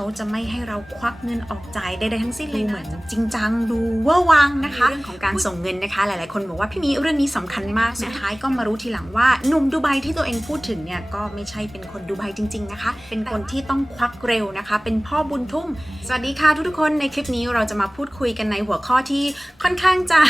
เขาจะไม่ให้เราควักเงินออกจ่ายใดๆทั้งสิ้นเลยเหมือนจริงจังดูเวอร์วังนะคะเรื่องของการส่งเงินนะคะ หลายๆคนบอกว่าพี่มีเรื่องนี้สำคัญมากสุดท้ายก็มารู้ทีหลังว่าหนุ่มดูไบที่ตัวเองพูดถึงเนี่ยก็ไม่ใช่เป็นคนดูไบจริง ๆนะคะ เป็นคนที่ต้องควักเร็วนะคะ เป็นพ่อบุญทุ่ม สวัสดีค่ะทุกๆคนในคลิปนี้เราจะมาพูดคุยกันในหัวข้อที่ค่อนข้างจะ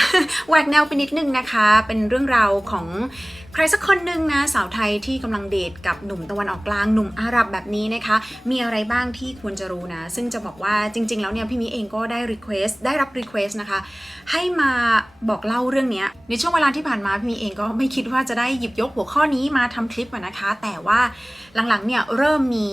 แหวกแนวไปนิดนึงนะคะ เป็นเรื่องราวของ ใครสักคนหนึ่งนะสาวไทยที่กำลังเดทกับหนุ่มตะวันออกกลางหนุ่มอาหรับแบบนี้นะคะ มีอะไรบ้างที่ควรจะรู้นะ ซึ่งจะบอกว่าจริง ๆ แล้วเนี่ยพี่มิเองก็ได้รีเควสได้รับรีเควสนะคะ ให้มาบอกเล่าเรื่องนี้ในช่วงเวลาที่ผ่านมาพี่มิเองก็ไม่คิดว่าจะได้หยิบยกหัวข้อนี้มาทำคลิปนะคะ แต่ว่าหลังๆเนี่ยเริ่มมี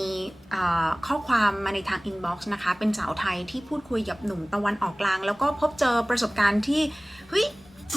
ข้อความมาในทางอินบ็อกซ์นะคะ เป็นสาวไทยที่พูดคุยกับหนุ่มตะวันออกกลาง แล้วก็พบเจอประสบการณ์ที่เฮ้ย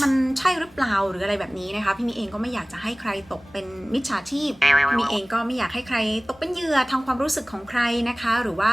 มันใช่หรือเปล่าหรืออะไรแบบนี้นะคะพี่มีเองก็ไม่อยากจะให้ใครตกเป็นมิจฉาชีพพี่มีเองก็ไม่อยากให้ใครตกเป็นเหยื่อทางความรู้สึกของใครนะคะ หรือว่า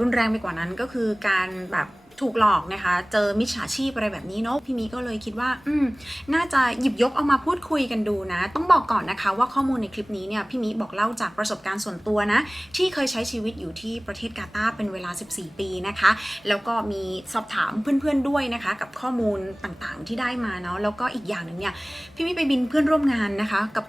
รุนแรงไปกว่านั้นก็คือการแบบ ถูกหลอกนะคะ เจอมิจฉาชีพอะไรแบบนี้เนาะพี่มีก็เลยคิดว่า อืม น่าจะหยิบยกเอามาพูดคุยกันดูนะ ต้องบอกก่อนนะคะ ว่าข้อมูลในคลิปนี้เนี่ยพี่มิบอกเล่าจากประสบการณ์ส่วนตัวนะ ที่เคยใช้ชีวิตอยู่ที่ประเทศกาตาร์เป็นเวลา 14 ปีนะคะ แล้วก็มีสอบถามเพื่อนๆด้วยนะคะ กับข้อมูลต่างๆ ที่ได้มาเนาะแล้วก็อีกอย่างหนึ่งเนี่ยพี่มิไปบินเพื่อนร่วมงานนะคะ กับเ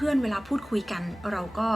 พื่อนๆเวลาพูดคุยกัน เราก็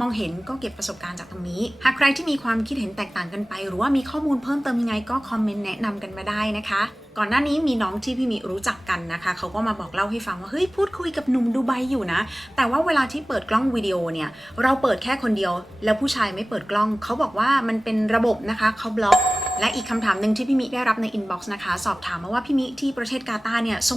มองเห็นก็เก็บประสบการณ์จากตรงนี้ หากใครที่มีความคิดเห็นแตกต่างกันไป หรือว่ามีข้อมูลเพิ่มเติมยังไงก็คอมเมนต์แนะนำกันมาได้นะคะ ก่อนหน้านี้มีน้องที่พี่มิรู้จักกันนะคะเขาก็มาบอกเล่าให้ฟังว่าเฮ้ยพูดคุยกับหนุ่มดูไบอยู่นะ แต่ว่าเวลาที่เปิดกล้องวิดีโอเนี่ยเราเปิดแค่คนเดียว แล้วผู้ชายไม่เปิดกล้องเขาบอกว่ามันเป็นระบบนะคะเขาบล็อกและอีกคำถามหนึ่งที่พี่มิได้รับในอินบ็อกซ์นะคะ สอบถามมาว่าพี่มิที่ประเทศกาตาเนี่ยส่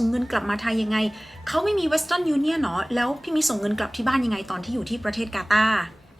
งเงินกลับมาไทยยังไงเขาไม่มีเวสเทิร์นยูเนียนเนาะแล้วพี่มิส่งเงินกลับที่บ้านยังไงตอนที่อยู่ที่ประเทศกาตา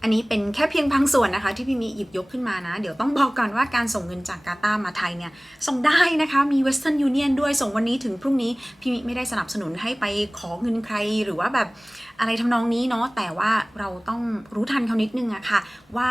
อันนี้เป็นแค่เพียงบางส่วนนะคะ ที่พี่มีหยิบยกขึ้นมานะ เดี๋ยวต้องบอกก่อนว่าการส่งเงินจากกาตาร์มาไทยเนี่ยส่งได้นะคะมี Western Union ด้วยส่งวันนี้ถึงพรุ่งนี้ พี่มิไม่ได้สนับสนุนให้ไปขอเงินใครหรือว่าแบบอะไรทำนองนี้เนาะแต่ว่าเราต้องรู้ทันเขานิดนึงอะค่ะว่า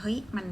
เฮ้ยมัน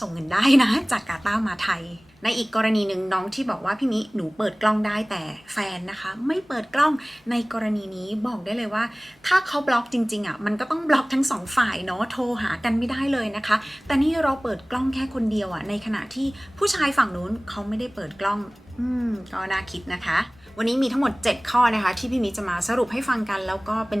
ส่งเงินได้นะ จากกาตาร์มาไทย ในอีกกรณีหนึ่งน้องที่บอกว่าพี่มิหนูเปิดกล้องได้แต่แฟนนะคะ ไม่เปิดกล้องในกรณีนี้บอกได้เลยว่า ถ้าเขาบล็อกจริง ๆอะมันก็ต้องบล็อกทั้งสองฝ่ายเนาะโทรหากันไม่ได้เลยนะคะ แต่นี่เราเปิดกล้องแค่คนเดียวอะในขณะที่ผู้ชายฝั่งนู้นเขาไม่ได้เปิดกล้อง อืมก็น่าคิดนะคะ วันนี้มีทั้งหมด 7 ข้อนะคะ ที่พี่มิจะมาสรุปให้ฟังกันแล้วก็เป็น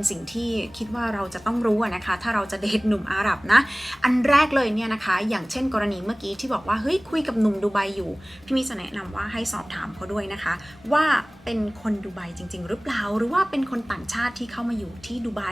สิ่งที่คิดว่าเราจะต้องรู้นะคะ ถ้าเราจะเดทหนุ่มอาหรับนะ อันแรกเลยเนี่ยนะคะ อย่างเช่นกรณีเมื่อกี้ที่บอกว่าเฮ้ยคุยกับหนุ่มดูไบอยู่ พี่มิจะแนะนำว่าให้สอบถามเขาด้วยนะคะ ว่าเป็นคนดูไบจริง ๆ หรือเปล่าหรือว่าเป็นคนต่างชาติที่เข้ามาอยู่ที่ดูไบ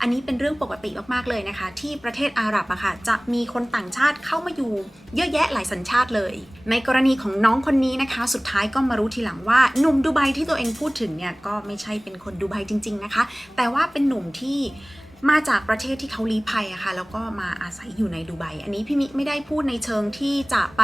อันนี้เป็นเรื่องปกติมากๆเลยนะคะ ที่ประเทศอาหรับอะค่ะจะมีคนต่างชาติเข้ามาอยู่เยอะแยะหลายสัญชาติเลย ในกรณีของน้องคนนี้นะคะ สุดท้ายก็มารู้ทีหลังว่าหนุ่มดูไบที่ตัวเองพูดถึงเนี่ยก็ไม่ใช่เป็นคนดูไบจริง ๆนะคะ แต่ว่าเป็นหนุ่มที่มาจากประเทศที่เขาลี้ภัยอะค่ะแล้วก็มาอาศัยอยู่ในดูไบอันนี้พี่มิไม่ได้พูดในเชิงที่จะไป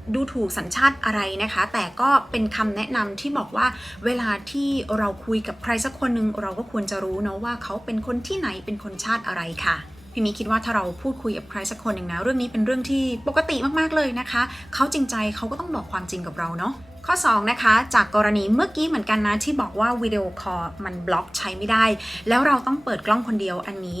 ดูถูกสัญชาติอะไรนะคะ แต่ก็เป็นคำแนะนำที่บอกว่าเวลาที่เราคุยกับใครสักคนหนึ่งเราก็ควรจะรู้เนาะว่าเขาเป็นคนที่ไหนเป็นคนชาติอะไรค่ะ พี่มีคิดว่าถ้าเราพูดคุยกับใครสักคนหนึ่งนะ เรื่องนี้เป็นเรื่องที่ปกติมากๆเลยนะคะเขาจริงใจเขาก็ต้องบอกความจริงกับเราเนาะข้อ 2 นะคะ จากกรณีเมื่อกี้เหมือนกันนะที่บอกว่าวิดีโอคอลมันบล็อกใช้ไม่ได้ แล้วเราต้องเปิดกล้องคนเดียวอันนี้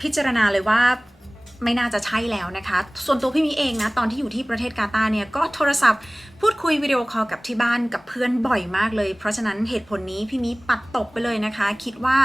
พิจารณาเลยว่าไม่น่าจะใช่แล้วนะคะ ส่วนตัวพี่มีเองนะ ตอนที่อยู่ที่ประเทศกาตาร์เนี่ย ก็โทรศัพท์พูดคุยวิดีโอคอลกับที่บ้านกับเพื่อนบ่อยมากเลย เพราะฉะนั้นเหตุผลนี้พี่มีปัดตกไปเลยนะคะ คิดว่า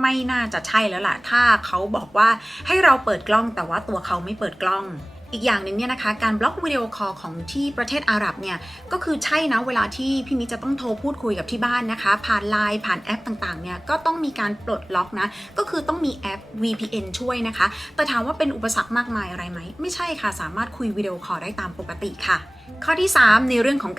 ไม่น่าจะใช่แล้วล่ะ ถ้าเขาบอกว่าให้เราเปิดกล้องแต่ว่าตัวเขาไม่เปิดกล้องอีกอย่างหนึ่งเนี่ยนะคะการบล็อกวิดีโอคอลของที่ประเทศอาหรับเนี่ยก็คือใช่นะเวลาที่พี่มิจะต้องโทรพูดคุยกับที่บ้านนะคะ ผ่านไลน์ผ่านแอปต่างๆเนี่ยก็ต้องมีการปลดล็อกนะ ก็คือต้องมีแอป VPN ช่วยนะคะ แต่ถามว่าเป็นอุปสรรคมากมายอะไรไหม ไม่ใช่ค่ะ สามารถคุยวิดีโอคอลได้ตามปกติค่ะข้อที่ 3 ในเรื่องของ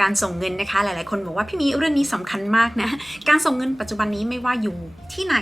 การส่งเงินนะคะ หลาย ๆ คนบอกว่าพี่มีเรื่องนี้สำคัญมากนะ การส่งเงินปัจจุบันนี้ไม่ว่าอยู่ที่ไหน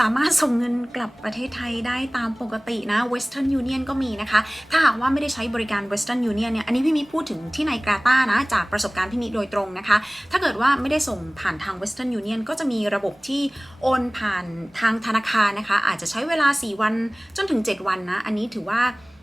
สามารถส่งเงินกลับประเทศไทยได้ตามปกตินะ Western Union ก็มีนะคะ ถ้าหากว่าไม่ได้ใช้บริการ Western Union เนี่ย อันนี้พี่มีพูดถึงที่ในกาตานะ จากประสบการณ์พี่มีโดยตรงนะคะ ถ้าเกิดว่าไม่ได้ส่งผ่านทาง Western Union ก็จะมีระบบที่โอนผ่านทางธนาคารนะคะ อาจจะใช้เวลา 4 วันจนถึง 7 วันนะ อันนี้ถือว่า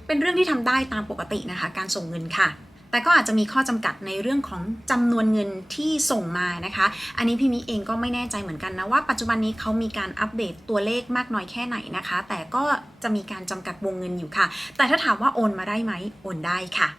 เป็นเรื่องที่ทำได้ตามปกตินะคะ การส่งเงินค่ะ แต่ก็อาจจะมีข้อจำกัดในเรื่องของจำนวนเงินที่ส่งมานะคะ อันนี้พี่มิเองก็ไม่แน่ใจเหมือนกันนะว่าปัจจุบันนี้เขามีการอัปเดตตัวเลขมากน้อยแค่ไหนนะคะ แต่ก็จะมีการจำกัดวงเงินอยู่ค่ะ แต่ถ้าถามว่าโอนมาได้ไหมโอนได้ค่ะ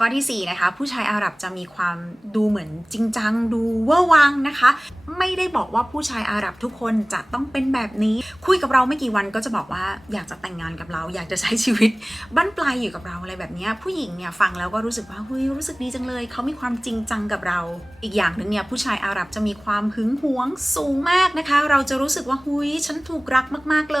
ข้อทีสี่4นะคะผู้ชายอาหรับจะมีความดูเหมือนจริงจังดูเวอร์วังนะคะ ไม่ได้บอกว่าผู้ชายอาหรับทุกคนจะต้องเป็นแบบนี้ คุยกับเราไม่กี่วันก็จะบอกว่าอยากจะแต่งงานกับเรา อยากจะใช้ชีวิตบั้นปลายอยู่กับเราอะไรแบบนี้ผู้หญิงเนี่ยฟังแล้วก็รู้สึกว่าเฮ้ยรู้สึกดีจังเลย เขามีความจริงจังกับเรา อีกอย่างหนึ่งเนี่ยผู้ชายอาหรับจะมีความหึงหวงสูงมากนะคะ เราจะรู้สึกว่าหุยฉันถูกรักมาก ๆเล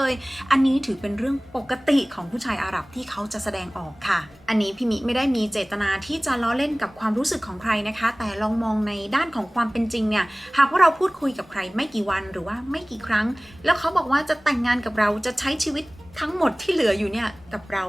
ย อันนี้ถือเป็นเรื่องปกติของผู้ชายอาหรับที่เขาจะแสดงออกค่ะ อันนี้พี่มิไม่ได้มีเจตนาที่จะล้อเล่นกับความรู้สึกของใครนะคะ แต่ลองมองในด้านของความเป็นจริงเนี่ย หากว่าเราพูดคุยกับใครไม่กี่วันหรือว่าไม่กี่ครั้ง แล้วเขาบอกว่าจะแต่งงานกับเราจะใช้ชีวิตทั้งหมดที่เหลืออยู่เนี่ยกับเรา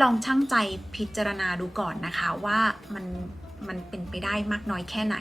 ลองชั่งใจพิจารณาดูก่อนนะคะว่ามัน มันเป็นไปได้มากน้อยแค่ไหน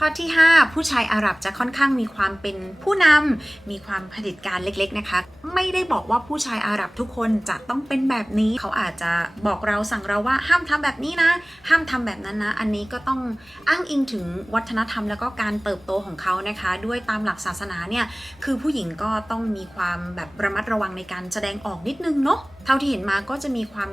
ข้อที่ 5 ผู้ชายอาหรับจะค่อนข้างมีความเป็นผู้นำมีความผลิตการเล็กๆนะคะ ไม่ได้บอกว่าผู้ชายอาหรับทุกคนจะต้องเป็นแบบนี้ เขาอาจจะบอกเราสั่งเราว่าห้ามทำแบบนี้นะ ห้ามทำแบบนั้นนะ อันนี้ก็ต้องอ้างอิงถึงวัฒนธรรมแล้วก็การเติบโตของเขานะคะ ด้วยตามหลักศาสนาเนี่ยคือผู้หญิงก็ต้องมีความแบบระมัดระวังในการแสดงออกนิดนึงเนาะ เท่าที่เห็นมาก็จะมีความ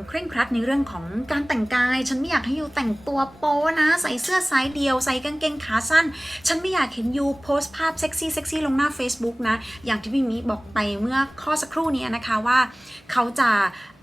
เคร่งครัดในเรื่องของการแต่งกาย ฉันไม่อยากให้ยูแต่งตัวโป๊นะ ใส่เสื้อไซส์เดียว ใส่กางเกงขาสั้น ฉันไม่อยากเห็นยูโพสต์ภาพเซ็กซี่เซ็กซี่ลงหน้า Facebook นะ อย่างที่พี่มิบอกไปเมื่อข้อสักครู่นี้นะคะว่าเขาจะ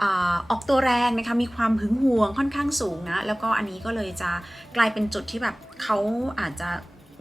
อาออกตัวแรงนะคะ มีความหึงหวงค่อนข้างสูงนะ แล้วก็อันนี้ก็เลยจะกลายเป็นจุดที่แบบเขาอาจจะ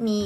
มี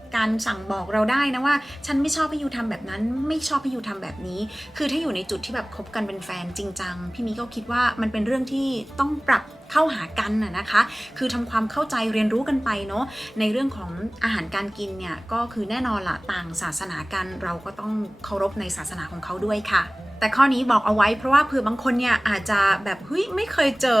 การสั่งบอกเราได้นะว่า ฉันไม่ชอบให้ยูทำแบบนั้น ไม่ชอบให้ยูทำแบบนี้ คือถ้าอยู่ในจุดที่แบบคบกันเป็นแฟนจริงจังพี่มิก็คิดว่ามันเป็นเรื่องที่ต้องปรับเข้าหากันน่ะนะคะ คือทำความเข้าใจเรียนรู้กันไปเนาะ ในเรื่องของอาหารการกินเนี่ยก็คือแน่นอนละต่างศาสนากันเราก็ต้องเคารพในศาสนาของเขาด้วยค่ะ แต่ข้อนี้บอกเอาไว้เพราะว่าเผื่อบางคนเนี่ยอาจจะแบบเฮ้ยไม่เคยเจอ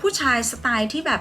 ผู้ชายสไตล์ที่แบบ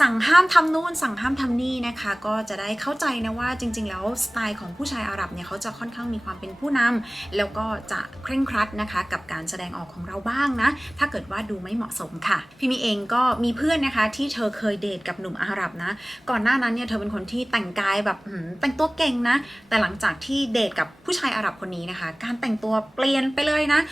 สั่งห้ามทำนู่น สั่งห้ามทำนี่นะคะ ก็จะได้เข้าใจนะว่าจริง ๆ แล้วสไตล์ของผู้ชายอาหรับเนี่ยเขาจะค่อนข้างมีความเป็นผู้นำแล้วก็จะเคร่งครัดนะคะ กับการแสดงออกของเราบ้างนะ ถ้าเกิดว่าดูไม่เหมาะสมค่ะ พี่มีเองก็มีเพื่อนนะคะ ที่เธอเคยเดทกับหนุ่มอาหรับนะ ก่อนหน้านั้นเนี่ยเธอเป็นคนที่แต่งกายแบบแต่งตัวเก่งนะ แต่หลังจากที่เดทกับผู้ชายอาหรับคนนี้นะคะ การแต่งตัวเปลี่ยนไปเลยนะ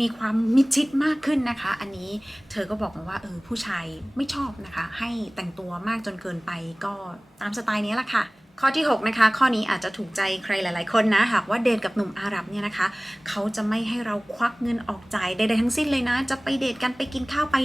มีความมิดชิดมากขึ้นนะคะ อันนี้เธอก็บอกมาว่าเออผู้ชายไม่ชอบนะคะ ให้แต่งตัวมากจนเกินไปก็ตามสไตล์นี้แหละค่ะ ข้อที่ 6 นะคะ ข้อนี้อาจจะถูกใจใครหลาย ๆ คนนะ หากว่าเดทกับหนุ่มอาหรับเนี่ยนะคะ เขาจะไม่ให้เราควักเงินออกจ่ายใดๆทั้งสิ้นเลยนะ จะไปเดทกันไปกินข้าวไป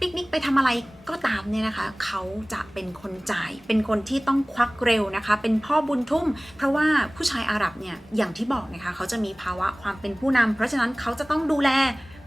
ปิกนิกไปทำอะไรก็ตามเนี่ยนะคะ เขาจะเป็นคนจ่าย เป็นคนที่ต้องควักเร็วนะคะ เป็นพ่อบุญทุ่ม เพราะว่าผู้ชายอาหรับเนี่ยอย่างที่บอกนะคะ เขาจะมีภาวะความเป็นผู้นำเพราะฉะนั้นเขาจะต้องดูแล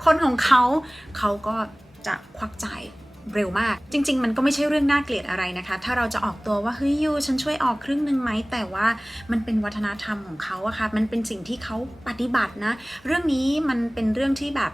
คนของเขา เขาก็จะควักจ่าย เร็วมาก จริง ๆ มันก็ไม่ใช่เรื่องน่าเกลียดอะไรนะคะ ถ้าเราจะออกตัวว่าเฮ้ยยูฉันช่วยออกครึ่งหนึ่งไหมแต่ว่ามันเป็นวัฒนธรรมของเขาอะค่ะมันเป็นสิ่งที่เขาปฏิบัตินะ เรื่องนี้มันเป็นเรื่องที่แบบ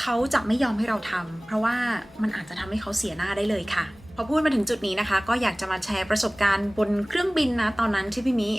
เขาจะไม่ยอมให้เราทำเพราะว่ามันอาจจะทำให้เขาเสียหน้าได้เลยค่ะ พอพูดมาถึงจุดนี้นะคะ ก็อยากจะมาแชร์ประสบการณ์บนเครื่องบินนะ ตอนนั้นที่พี่มิ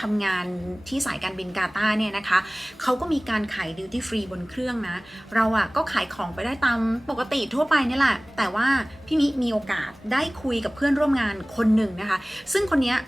ทำงานที่สายการบินกาตาเนี่ยนะคะเขาก็มีการขายดิวตี้ฟรีบนเครื่องนะ เราอะก็ขายของไปได้ตามปกติทั่วไปนี่แหละ แต่ว่าพี่มิมีโอกาสได้คุยกับเพื่อนร่วมงานคนหนึ่งนะคะ ซึ่งคนเนี้ย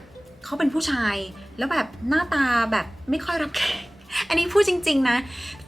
เขาเป็นผู้ชายแล้วแบบหน้าตาแบบไม่ค่อยรับแขก อันนี้พูดจริง ๆ นะ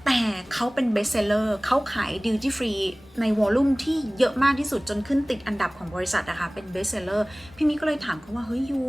แต่เขาเป็นเบสเซลเลอร์เขาขายดิวตี้ฟรีในวอลลุ่มที่เยอะมากที่สุดจนขึ้นติดอันดับของบริษัทนะคะเป็นเบสเซลเลอร์พี่มิก็เลยถามเขาว่า เฮ้ยยู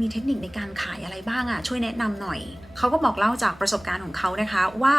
มีเทคนิคในการขายอะไรบ้างอะช่วยแนะนำหน่อย เขาก็บอกเล่าจากประสบการณ์ของเขานะคะว่า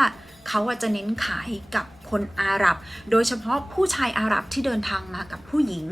เขาจะเน้นขายกับคนอาหรับ โดยเฉพาะผู้ชายอาหรับที่เดินทางมากับผู้หญิง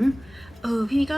เออพี่มิก็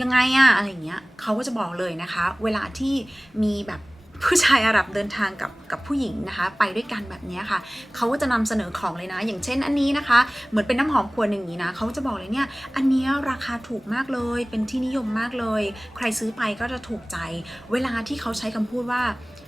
ยังไงอะอะไรเงี้ยเขาก็จะบอกเลยนะคะ เวลาที่มีแบบ ผู้ชายอาหรับเดินทางกับกับผู้หญิงนะคะ ไปด้วยกันแบบนี้ค่ะ เขาก็จะนำเสนอของเลยนะ อย่างเช่นอันนี้นะคะ เหมือนเป็นน้ำหอมขวดหนึ่งอย่างนี้นะเขาจะบอกเลยเนี่ยอันเนี้ยราคาถูกมากเลย เป็นที่นิยมมากเลย ใครซื้อไปก็จะถูกใจ เวลาที่เขาใช้คำพูดว่า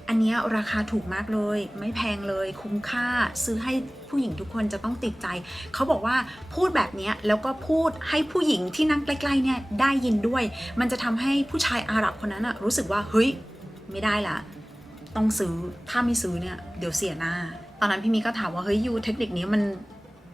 อันเนี้ยราคาถูกมากเลย ไม่แพงเลยคุ้มค่าซื้อให้ผู้หญิงทุกคนจะต้องติดใจ เขาบอกว่าพูดแบบนี้แล้วก็พูดให้ผู้หญิงที่นั่งใกล้ๆเนี่ยได้ยินด้วย มันจะทำให้ผู้ชายอาหรับคนนั้นอะรู้สึกว่าเฮ้ย ไม่ได้ละ ต้องซื้อถ้าไม่ซื้อเนี่ยเดี๋ยวเสียหน้า ตอนนั้นพี่มีก็ถามว่าเฮ้ยยูเทคนิคนี้มัน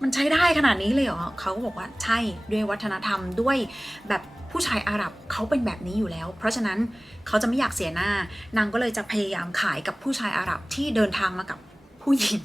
มันใช้ได้ขนาดนี้เลยเหรอเขาก็บอกว่าใช่ด้วยวัฒนธรรมด้วยแบบผู้ชายอาหรับเขาเป็นแบบนี้อยู่แล้ว เพราะฉะนั้นเขาจะไม่อยากเสียหน้านางก็เลยจะพยายามขายกับผู้ชายอาหรับที่เดินทางมากับผู้หญิง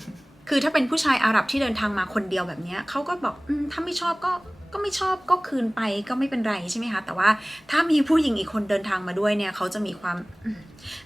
คือถ้าเป็นผู้ชายอาหรับที่เดินทางมาคนเดียวแบบนี้เขาก็บอกอถ้าไม่ชอบก็ก็ไม่ชอบก็คืนไปก็ไม่เป็นไรใช่ไหมคะแต่ว่าถ้ามีผู้หญิงอีกคนเดินทางมาด้วยเนี่ยเขาจะมีความ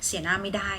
เสียหน้าไม่ได้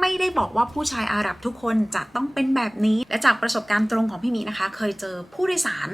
ไม่ได้บอกว่าผู้ชายอาหรับทุกคนจะต้องเป็นแบบนี้ และจากประสบการณ์ตรงของพี่มีนะคะ เคยเจอผู้โดยสาร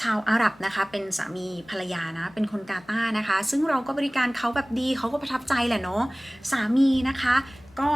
ชาวอาหรับนะคะ เป็นสามีภรรยานะ เป็นคนกาตานะคะ ซึ่งเราก็บริการเขาแบบดีเขาก็ประทับใจแหละเนาะสามีนะคะ ก็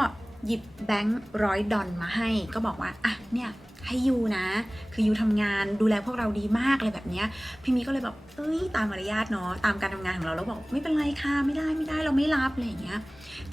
หยิบแบงค์ร้อยดอลมาให้ ก็บอกว่าอะเนี่ย ให้ยูนะ คือยูทำงานดูแลพวกเราดีมากเลยแบบเนี้ยพี่มีก็เลยแบบเอ้ยตามมารยาทเนาะตามการทำงานของเราแล้วบอกไม่เป็นไรค่ะไม่ได้ไม่ได้เราไม่รับอะไรอย่างเงี้ย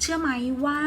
เชื่อไหมว่า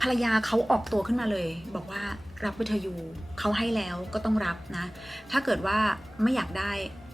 ภรรยาเขาออกตัวขึ้นมาเลย บอกว่ารับไปเธอยูเขาให้แล้วก็ต้องรับนะ ถ้าเกิดว่าไม่อยากได้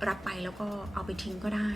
รับไปแล้วก็เอาไปทิ้งก็ได้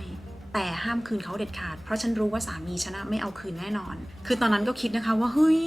แต่ห้ามคืนเขาเด็ดขาด เพราะฉันรู้ว่าสามีฉันะไม่เอาคืนแน่นอน คือตอนนั้นก็คิดนะคะว่าเฮ้ย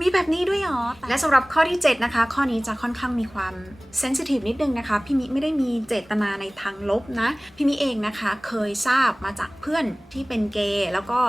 มีแบบนี้ด้วยเหรอ และสำหรับข้อที่ 7 นะคะ ข้อนี้จะค่อนข้างมีความเซนซิทีฟนิดนึงนะคะ พี่มิไม่ได้มีเจตนาในทางลบนะ พี่มิเองนะคะ เคยทราบมาจากเพื่อนที่เป็นเกย์แล้วก็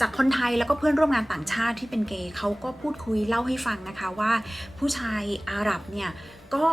จากคนไทยแล้วก็เพื่อนร่วมงานต่างชาติที่เป็นเกย์เขาก็พูดคุยเล่าให้ฟังนะคะว่า ผู้ชายอาหรับเนี่ยก็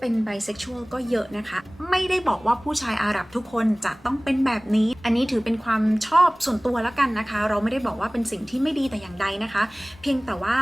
เป็นไบเซ็กชวลก็เยอะนะคะ ไม่ได้บอกว่าผู้ชายอาหรับทุกคนจะต้องเป็นแบบนี้ อันนี้ถือเป็นความชอบส่วนตัวแล้วกันนะคะ เราไม่ได้บอกว่าเป็นสิ่งที่ไม่ดีแต่อย่างใดนะคะ เพียงแต่ว่า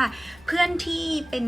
เพื่อนที่เป็น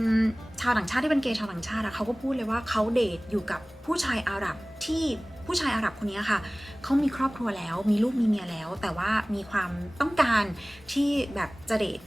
ชาวต่างชาติที่เป็นเกย์ชาวต่างชาติเขาก็พูดเลยว่าเขาเดทอยู่กับผู้ชายอาหรับที่ผู้ชายอาหรับคนนี้ค่ะ เขามีครอบครัวแล้ว มีลูกมีเมียแล้ว แต่ว่ามีความต้องการที่แบบจะเดท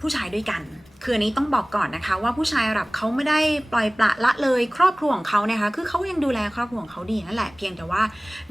ผู้ชายด้วยกัน คืออันนี้ต้องบอกก่อนนะคะว่าผู้ชายอาหรับเขาไม่ได้ปล่อยปละละเลยครอบครัวของเขานะคะคือเขายังดูแลครอบครัวของเขาดีนั่นแหละเพียงแต่ว่า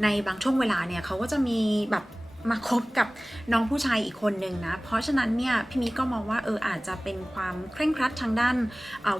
ในบางช่วงเวลาเนี่ยเขาก็จะมีแบบมาคบกับน้องผู้ชายอีกคนนึงนะ เพราะฉะนั้นเนี่ยพี่มิก็มองว่าเอออาจจะเป็นความเคร่งครัดทางด้าน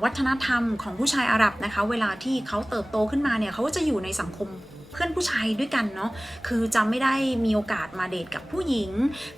วัฒนธรรมของผู้ชายอาหรับนะคะ เวลาที่เขาเติบโตขึ้นมาเนี่ยเขาก็จะอยู่ในสังคม เพื่อนผู้ชายด้วยกันเนาะคือจะไม่ได้มีโอกาสมาเดทกับผู้หญิง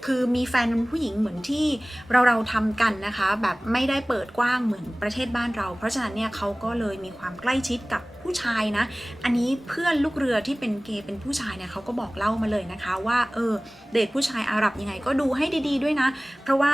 คือมีแฟนเป็นผู้หญิงเหมือนที่เราเราทำกันนะคะ แบบไม่ได้เปิดกว้างเหมือนประเทศบ้านเรา เพราะฉะนั้นเนี่ยเขาก็เลยมีความใกล้ชิดกับ ผู้ชายนะ อันนี้เพื่อนลูกเรือที่เป็นเกย์เป็นผู้ชายเนี่ยเขาก็บอกเล่ามาเลยนะคะ ว่าเออเดทผู้ชายอาหรับยังไงก็ดูให้ดีๆด้วยนะ เพราะว่า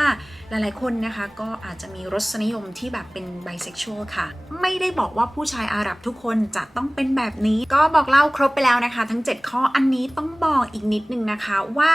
หลายๆคนนะคะก็อาจจะมีรสนิยมที่แบบเป็นไบเซ็กชวลค่ะ ไม่ได้บอกว่าผู้ชายอาหรับทุกคนจะต้องเป็นแบบนี้ ก็บอกเล่าครบไปแล้วนะคะ ทั้ง 7 ข้ออันนี้ต้องบอกอีกนิดนึงนะคะว่า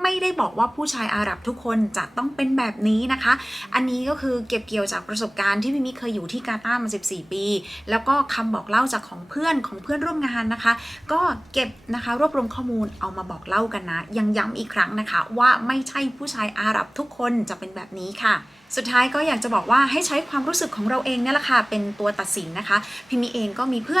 ไม่ได้บอกว่าผู้ชายอาหรับทุกคนจะต้องเป็นแบบนี้นะคะ อันนี้ก็คือเก็บเกี่ยวจากประสบการณ์ที่พี่มิเคยอยู่ที่กาตาร์มา 14 ปี แล้วก็คำบอกเล่าจากของเพื่อนของเพื่อนร่วมงานนะคะ ก็เก็บนะคะรวบรวมข้อมูลเอามาบอกเล่ากันนะ ยังย้ำอีกครั้งนะคะ ว่าไม่ใช่ผู้ชายอาหรับทุกคนจะเป็นแบบนี้ค่ะ สุดท้ายก็อยากจะบอกว่าให้ใช้ความรู้สึกของเราเองเนี่ยแหละค่ะเป็นตัวตัดสินนะคะพี่มีเองก็มีเพื่อ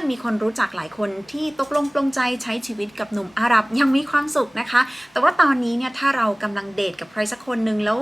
นมีคนรู้จักหลายคนที่ตกลงปลงใจใช้ชีวิตกับหนุ่มอาหรับยังมีความสุขนะคะ แต่ว่าตอนนี้เนี่ยถ้าเรากำลังเดทกับใครสักคนหนึ่งแล้ว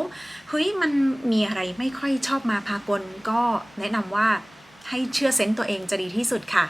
เฮ้ยมันมีอะไรไม่ค่อยชอบมาพากลก็แนะนำว่าให้เชื่อเซนต์ตัวเองจะดีที่สุดค่ะ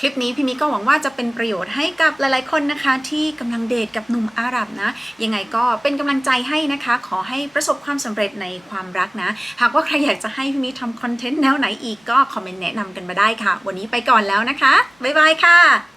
คลิปนี้พี่มิก็หวังว่าจะเป็นประโยชน์ให้กับหลายๆคนนะคะ ที่กำลังเดทกับหนุ่มอาหรับนะ ยังไงก็เป็นกำลังใจให้นะคะ ขอให้ประสบความสำเร็จในความรักนะ หากว่าใครอยากจะให้พี่มิทำคอนเทนต์แนวไหนอีกก็คอมเมนต์แนะนำกันมาได้ค่ะ วันนี้ไปก่อนแล้วนะคะบ๊ายบายค่ะ